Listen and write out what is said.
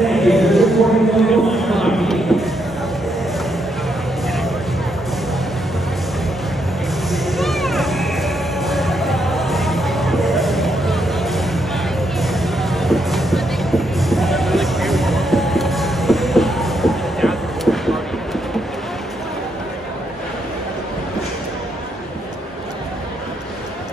Thank you for supporting the